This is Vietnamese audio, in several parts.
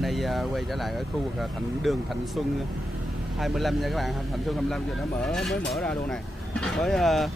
hôm nay à, quay trở lại ở khu vực à, Thạnh đường Thạnh Xuân 25 nha các bạn. Thạnh Xuân 25 giờ nó mở mới mở ra luôn này. Mới à,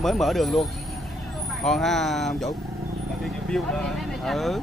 mới mở đường luôn. Còn ha ông chủ. Ừ.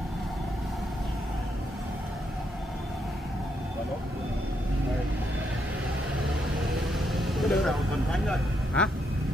Cái nước nào thần thánh rồi hả?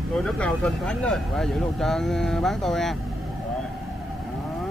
Nồi nước nào thần thánh rồi qua giữ luôn cho à, bán tôi nha. Rồi, đó.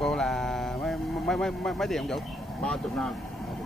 Cô là mấy mấy mấy mấy, mấy tiền ông chủ ba chục ngàn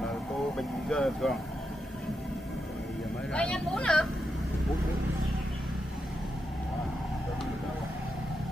là cô bình giờ thường giờ mới ra. Đây anh bún hả?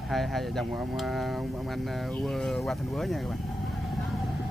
hai hai vợ chồng ông à, ông, ông anh qua- qua thành quế nha các bạn.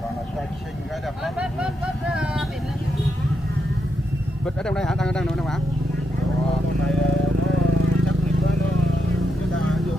Còn là trai xinh gái đẹp lắm. Bớt bớt bớt ờ, bịch ở trong đây hả? Đang đang đâu đâu hả ờ,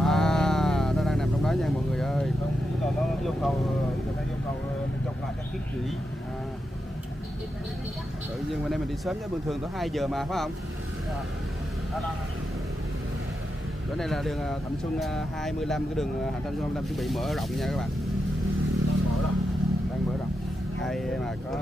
à nó đang nằm trong đó nha mọi người ơi. Nó yêu cầu ờ, kỹ kỹ. À. tự nhiên bên đây mình đi sớm chứ bình thường tới 2 giờ mà phải không? Nó đang chỗ này là đường à, Thạnh Xuân à, 25 cái đường à, Thạnh Xuân 25 chuẩn bị mở rộng nha các bạn. Đang mở rộng. Ai mà có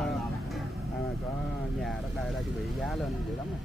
ai mà có nhà đất đai đây chuẩn bị giá lên dữ lắm này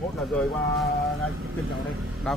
mốt là rời qua ngay trên cầu đây. Đâu?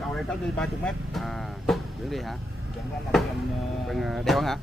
Cầu đây cách đi ba chục mét. À chuyển đi hả? Chẳng qua là bằng à, đeo hả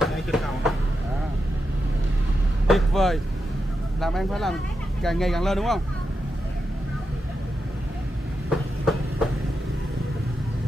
ngay trên cầu tuyệt vời. Làm ăn phải làm càng ngày càng lên đúng không?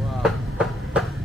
Wow.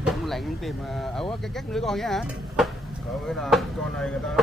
Cũng lạnh cũng tìm à, ở cái cắt nữa con nhé hả? Có cái là con này người ta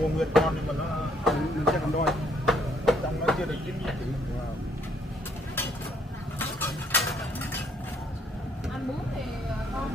mua nguyên con nhưng mà nó mình, mình chắc làm đôi. Trong nó chưa được chín chỉ wow. Ăn bún thì ờ, ngon.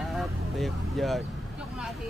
Quá tuyệt vời Chụp lại thì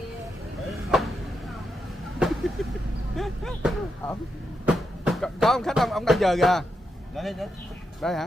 đấy Có, có ông khách ông ông đang chờ kìa. Đây hả?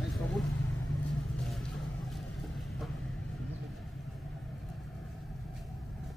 Đây, có bút.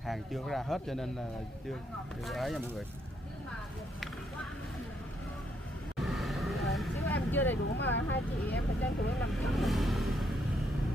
hàng chưa có ra hết cho nên là chưa chưa ấy nha mọi người ờ, chứ em chưa đầy đủ mà hai chị em phải tranh thủ em làm trước.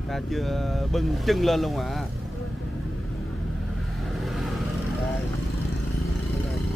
ta chưa bưng chân lên luôn à đây.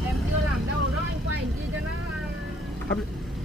Em chưa làm đâu đó anh quay chi cho nó Hấp-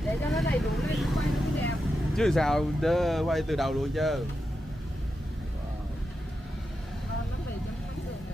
để cho nó đầy đủ lên quay nó đẹp. chứ sao đơ quay từ đầu luôn chứ.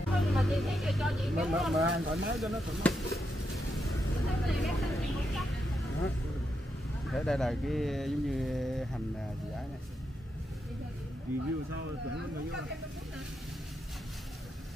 Ờ, mà chị thích thì cho chị mà mà, mà thoải mái cho nó thoải mái Thế đây là cái giống như hành à, gì ấy này. Review sao? Chuẩn người yêu à?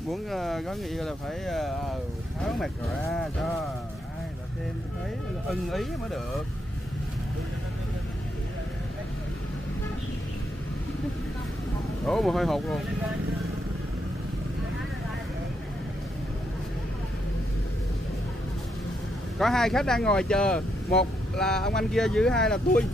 muốn ờ, có người yêu là phải ờ, tháo mặt ra cho ai là xem thấy ưng ý mới được. Ủa mà hơi hụt luôn. Có hai khách đang ngồi chờ. Một là ông anh kia dưới hai là tôi.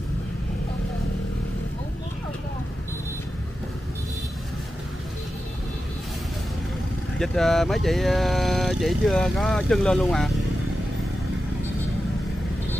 Dịch ờ, mấy chị ờ, chị chưa có chân lên luôn à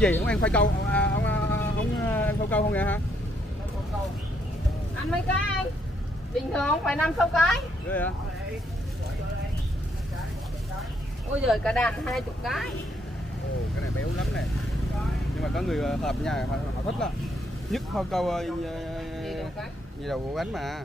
gì ông ăn khoai câu à, ông ông, ông ăn khoai câu không vậy hả Ăn mấy cái anh? Bình thường không phải năm sáu cái. Ôi giời cả đàn hai chục cái. Ồ, cái này béo lắm này nhưng mà có người ờ, hợp nha họ, họ thích lắm. Nhất khoai câu ờ, gì đầu của bánh mà.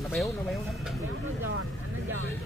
Nó béo nó béo lắm. Nó giòn, nó giòn.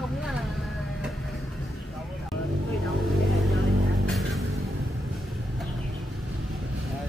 Không là người nấu cái này chơi hả? Đây.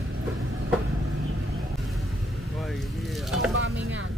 Coi cái ờ, Có 30 ngàn.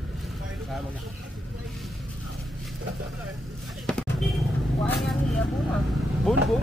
ba mươi ngàn. Của anh ăn gì à? Bún hả? bún bún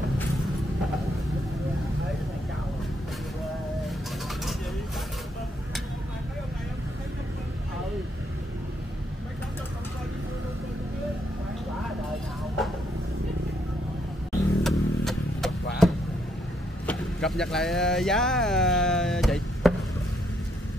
cập nhật lại ờ, giá ờ, chị.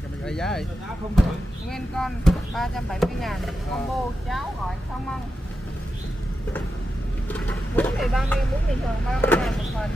Cập nhật lại giá đi. Không Nguyên con 370 ngàn. Combo cháo gỏi salmon Bún thì 30, bún bình thường 30 ngàn một phần.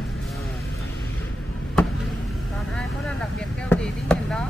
Còn ai có đơn đặc biệt kêu gì tính tiền đó.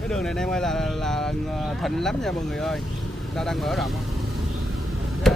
Cái đường này em ơi là là ờ, thịnh lắm nha mọi người ơi. Ta đang mở rộng. này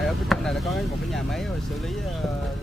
ở phía trong này nó có một cái nhà máy rồi xử lý ờ,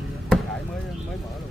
thải mới mới mở luôn.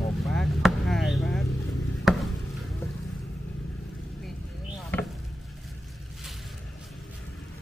Một phát hai phát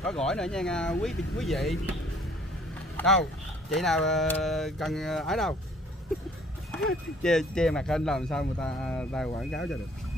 có gỏi nữa nha quý quý quý vị. Đâu, chị nào ờ, cần ờ, ở đâu? Che che mặt anh làm sao người ta ta quảng cáo cho được.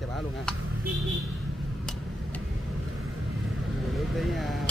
Cho bả luôn ha. Nước tí nha.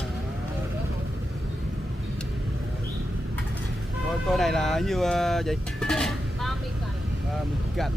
Coi, coi này là nhiêu ờ, vậy? 30 cành. À, một cành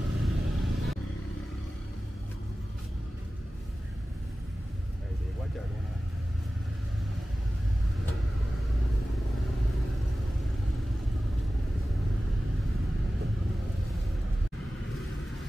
Đây thì quá trời luôn ha.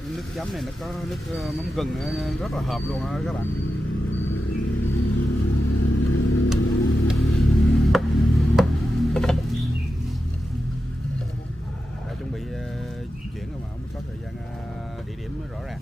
nước chấm này nó có nước ờ, mắm gừng rất là hợp luôn á các bạn. Đã chuẩn bị ờ, chuyển rồi mà không có thời gian ờ, địa điểm rõ ràng.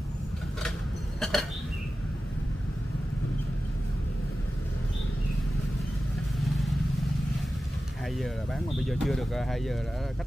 Hai giờ là bán mà bây giờ chưa được hai giờ đã khách.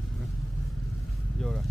Vô rồi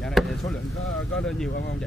Dạo này số lượng có có lên nhiều không không chị?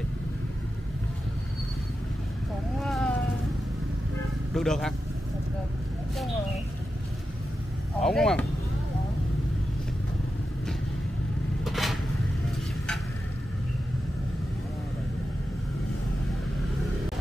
Cũng ờ, Được được hả? được được Ổn không?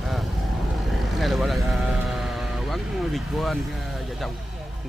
À, cái này là gọi là à, quán Việt của anh à, vợ chồng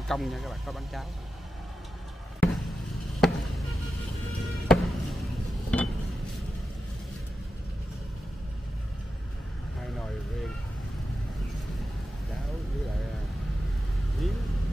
công nha các bạn có bánh cháo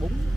bún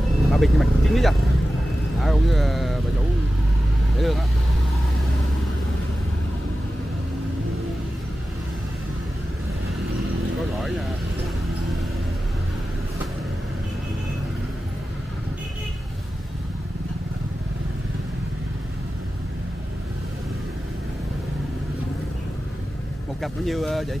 một cặp bao nhiêu ờ, vậy?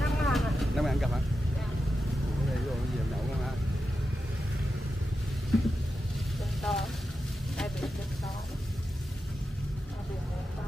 Năm ngàn ạ. Năm ngàn cặp hả cái này rồi nhiều nhậu không hả Đừng to Hai vịt đừng to Hai vịt đừng to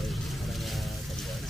Ừ, ở đây ờ, trồng gỏi nè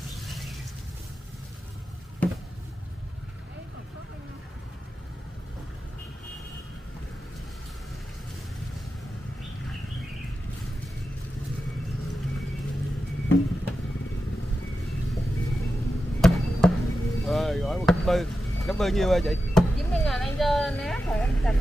rồi gỏi một cặp tư cặp tư nhiêu hả chị. 90 ngàn anh dơ né khỏi em chặt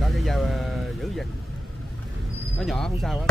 có cái dao ờ, giữ dần nó nhỏ không sao hết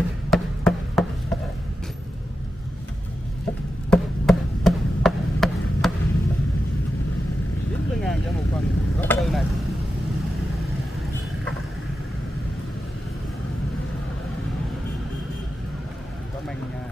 chín mươi ngàn cho một phần cặp tư này có măng nha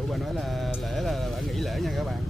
chủ bà nói là lễ là bà nghỉ lễ nha các bạn.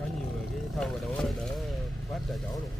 Có nhiều cái thâu và đổ đỡ quá trời chỗ luôn.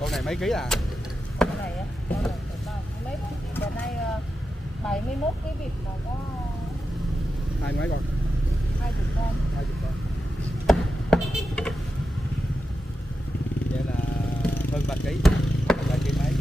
Con này mấy ký à? Cái này á Con này mấy Đợt nay ờ, 71 cái vịt nó có hai mấy con hai chục con hai chục con vậy là hơn ba ký ba ký mấy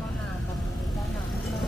con nào còn con nào không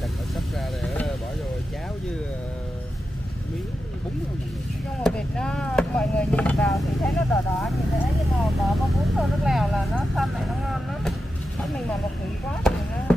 đâu sắp ra để bỏ vô cháo với ờ, miếng bún thôi mọi người. Nhưng mà vịt nó mọi người nhìn vào thì thấy nó đỏ đỏ như thế nhưng mà có có bún thôi nước lèo là nó xanh này nó ngon lắm. Thế mình mà một kỹ quá thì nó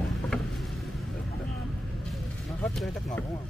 nó hết cái chất ngọt đúng không?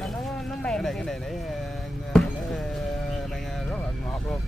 Mà nó nó cái mềm này cái này để để đang rất là ngọt luôn.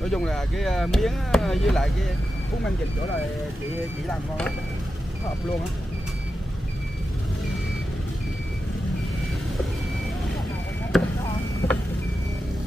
Nói chung là cái ờ, miếng ờ, với lại cái bún măng vịt chỗ này chị chị làm ngon lắm nó hợp luôn á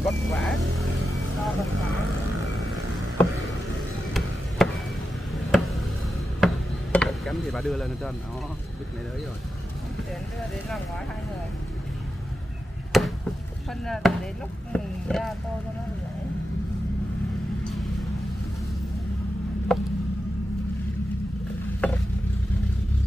vất vả. Cắm thì bà đưa lên trên. Đó biết này đỡ rồi. Đến đến làm gói hai người. Phân ra đến lúc mình ra tô cho nó dễ.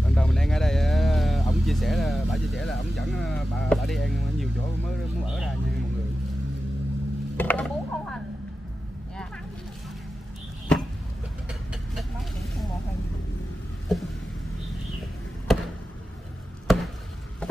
Ban đầu mình ăn ở đây ờ, ổng chia sẻ là bà chia sẻ là ổng dẫn ờ, bà bà đi ăn nhiều chỗ mới muốn ở ra nha mọi người có bún không hành dạ nước mắm thì không bỏ hành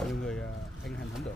nhiều người ờ, ăn hành không được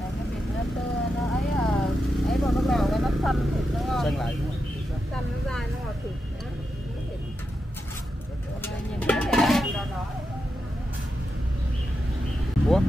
Rồi cái vịt nó tơ nó ấy à ấy vào xanh thịt nó ngon. Xanh lại đúng không xanh nó dai nó ngọt thịt. Ủa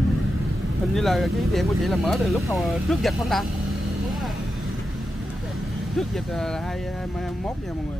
hình như là cái tiệm của chị là mở từ lúc trước dịch không ta? Đúng rồi. Trước dịch là hai hai mươi mốt nha mọi người